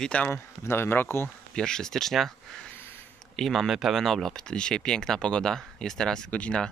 Witam w nowym roku, 1 stycznia i mamy pełen oblop. Dzisiaj piękna pogoda. Jest teraz godzina,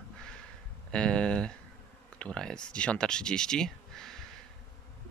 e, która jest 10.30.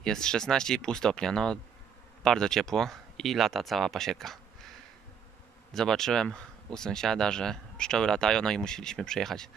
Jest 16,5 stopnia. No, bardzo ciepło i lata cała pasieka. Zobaczyłem u sąsiada, że pszczoły latają, no i musieliśmy przyjechać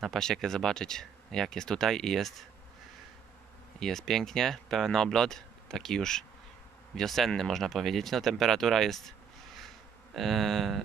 na pasiekę zobaczyć, jak jest tutaj i jest, jest pięknie, pełen oblot, taki już wiosenny, można powiedzieć. No, temperatura jest. e,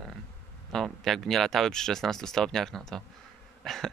no, jakby nie latały przy 16 stopniach, no to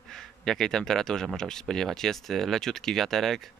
jakiej temperaturze można się spodziewać? Jest e, leciutki wiaterek,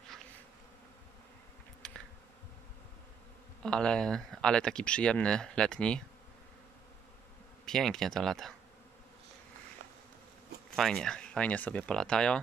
ale, ale taki przyjemny letni. Pięknie to lata. Fajnie, fajnie sobie polatają.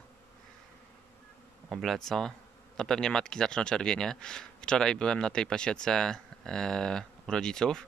Obleco. No pewnie matki zaczną czerwienie. Wczoraj byłem na tej pasiece e, u rodziców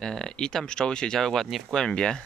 e, i tam pszczoły siedziały ładnie w kłębie.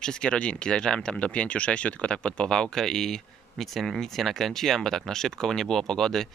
Wszystkie rodzinki. Zajrzałem tam do 5-6, tylko tak pod powałkę i nic, nic nie nakręciłem, bo tak na szybko nie było pogody.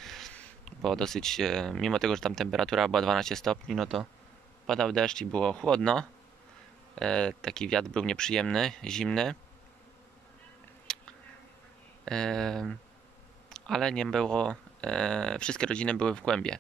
Bo dosyć, e, mimo tego, że tam temperatura była 12 stopni, no to padał deszcz i było chłodno. E, taki wiatr był nieprzyjemny, zimny. E, ale nie było. E, wszystkie rodziny były w kłębie.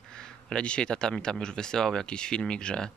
Ale dzisiaj tata mi tam już wysyłał jakiś filmik, że,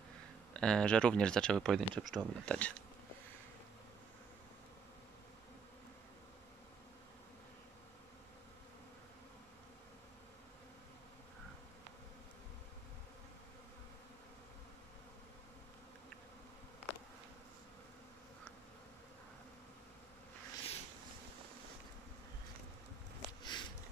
e, że również zaczęły pojedyncze pszczoły latać.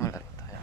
Ale latają.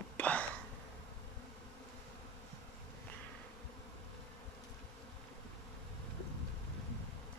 Opa.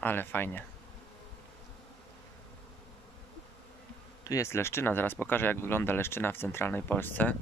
Ale fajnie. Tu jest leszczyna, zaraz pokażę jak wygląda leszczyna w centralnej Polsce.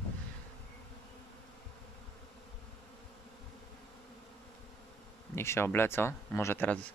Niech się obleco. Może teraz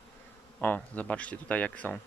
o, zobaczcie tutaj jak są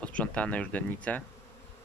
posprzątane już dennice.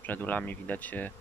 Przed ulami widać e,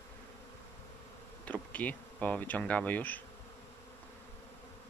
trupki, powyciągały już.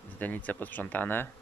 Z dennice posprzątane.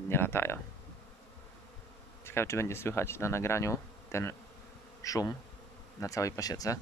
Ładnie latają. Ciekawe czy będzie słychać na nagraniu ten szum na całej pasiece.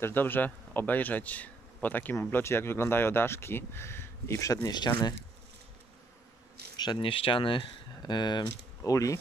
Też dobrze obejrzeć po takim oblocie, jak wyglądają daszki i przednie ściany przednie ściany yy, uli.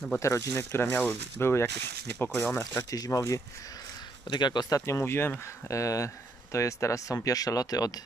No bo te rodziny, które miały, były jakieś niepokojone w trakcie zimowi, to tak jak ostatnio mówiłem, yy, to jest teraz są pierwsze loty od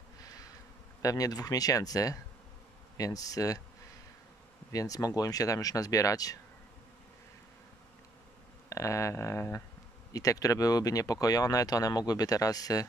pewnie dwóch miesięcy, więc, yy, więc mogło im się tam już nazbierać. Eee, i te, które byłyby niepokojone, to one mogłyby teraz y,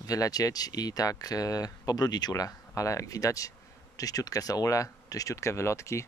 wylecieć i tak y, pobrudzić ule. Ale jak widać, czyściutkie są ule, czyściutkie wylotki,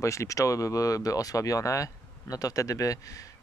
bo jeśli pszczoły by byłyby osłabione, no to wtedy by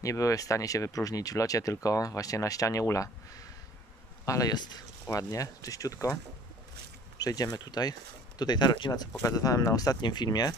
nie były w stanie się wypróżnić w locie, tylko właśnie na ścianie ula. Ale jest ładnie, czyściutko. Przejdziemy tutaj. Tutaj ta rodzina, co pokazywałem na ostatnim filmie,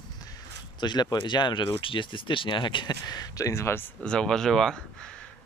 co źle powiedziałem, że był 30 stycznia, jak część z Was zauważyła.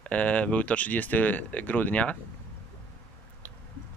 E, Był to 30 grudnia.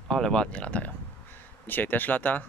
Ale ładnie latają. Dzisiaj też lata.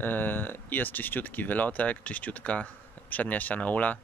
E, Jest czyściutki wylotek, czyściutka przednia ściana ula.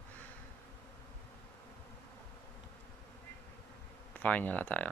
Fajnie latają.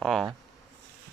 O,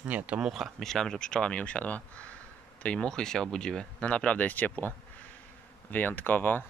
nie, to mucha. Myślałem, że pszczoła mi usiadła. To i muchy się obudziły. No naprawdę jest ciepło. Wyjątkowo.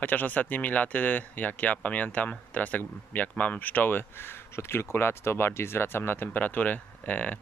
Chociaż ostatnimi laty, jak ja pamiętam, teraz tak jak mam pszczoły już od kilku lat, to bardziej zwracam na temperatury. e,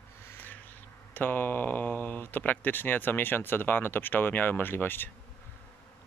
To, to praktycznie co miesiąc, co dwa, no to pszczoły miały możliwość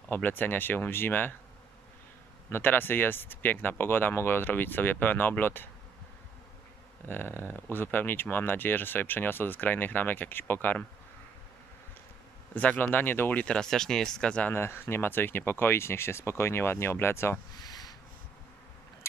oblecenia się w zimę. No teraz jest piękna pogoda, mogą zrobić sobie pełen oblot. E, Uzupełnić, mam nadzieję, że sobie przeniosą ze skrajnych ramek jakiś pokarm. Zaglądanie do uli teraz też nie jest wskazane, nie ma co ich niepokoić, niech się spokojnie, ładnie oblecą.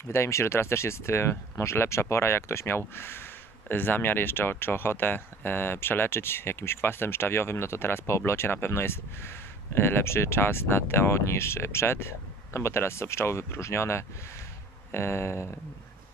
Wydaje mi się, że teraz też jest y, może lepsza pora, jak ktoś miał zamiar jeszcze, czy ochotę e, przeleczyć jakimś kwasem szczawiowym, no to teraz po oblocie na pewno jest e, lepszy czas na to niż przed, no bo teraz są pszczoły wypróżnione.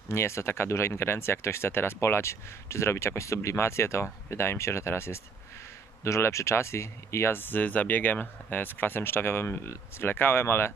E, nie jest to taka duża ingerencja, jak ktoś chce teraz polać, czy zrobić jakąś sublimację, to wydaje mi się, że teraz jest dużo lepszy czas. I, i ja z zabiegiem e, z kwasem szczawiowym zwlekałem, ale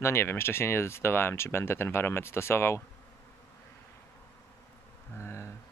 no nie wiem, jeszcze się nie zdecydowałem, czy będę ten waromet stosował. E,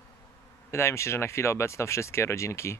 Wydaje mi się, że na chwilę obecną wszystkie rodzinki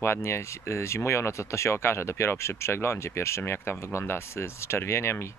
ładnie y, zimują, no to to się okaże dopiero przy przeglądzie pierwszym, jak tam wygląda z, z czerwieniem i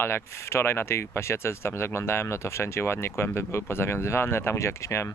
ale jak wczoraj na tej pasiece tam zaglądałem, no to wszędzie ładnie kłęby były pozawiązywane. Tam, gdzie jakieś miałem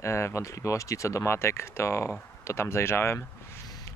e, wątpliwości co do matek, to, to tam zajrzałem.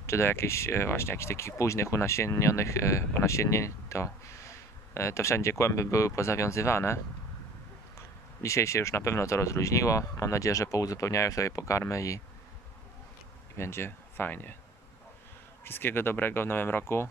Czy do jakichś e, właśnie jakichś takich późnych unasiennionych e, unasiennień, to, to wszędzie kłęby były pozawiązywane. Dzisiaj się już na pewno to rozluźniło. Mam nadzieję, że pouzupełniają sobie pokarmy i, i będzie fajnie. Wszystkiego dobrego w nowym roku.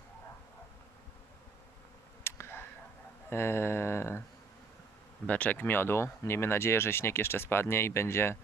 Beczek miodu. Miejmy nadzieję, że śnieg jeszcze spadnie i będzie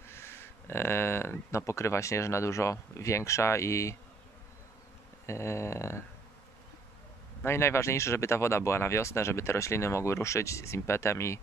eee, no, pokrywa śnieżna dużo większa i eee, no i najważniejsze, żeby ta woda była na wiosnę, żeby te rośliny mogły ruszyć z impetem i,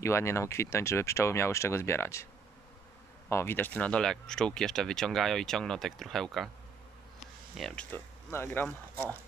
i ładnie nam kwitnąć, żeby pszczoły miały z czego zbierać. O, widać tu na dole, jak pszczółki jeszcze wyciągają i ciągną tak truchełka. Nie wiem, czy to nagram. O.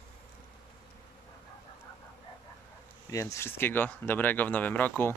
Więc wszystkiego dobrego w nowym roku.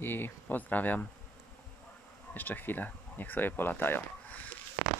I pozdrawiam. Jeszcze chwilę. Niech sobie polatają.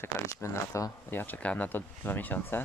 Czekaliśmy na to. Ja czekałem na to dwa miesiące.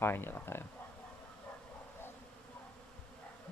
Fajnie latają.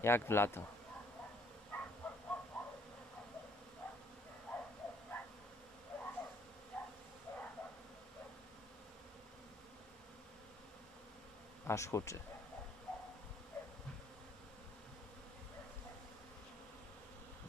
Jak w lato. Aż huczy.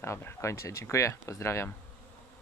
Dobra, kończę. Dziękuję. Pozdrawiam.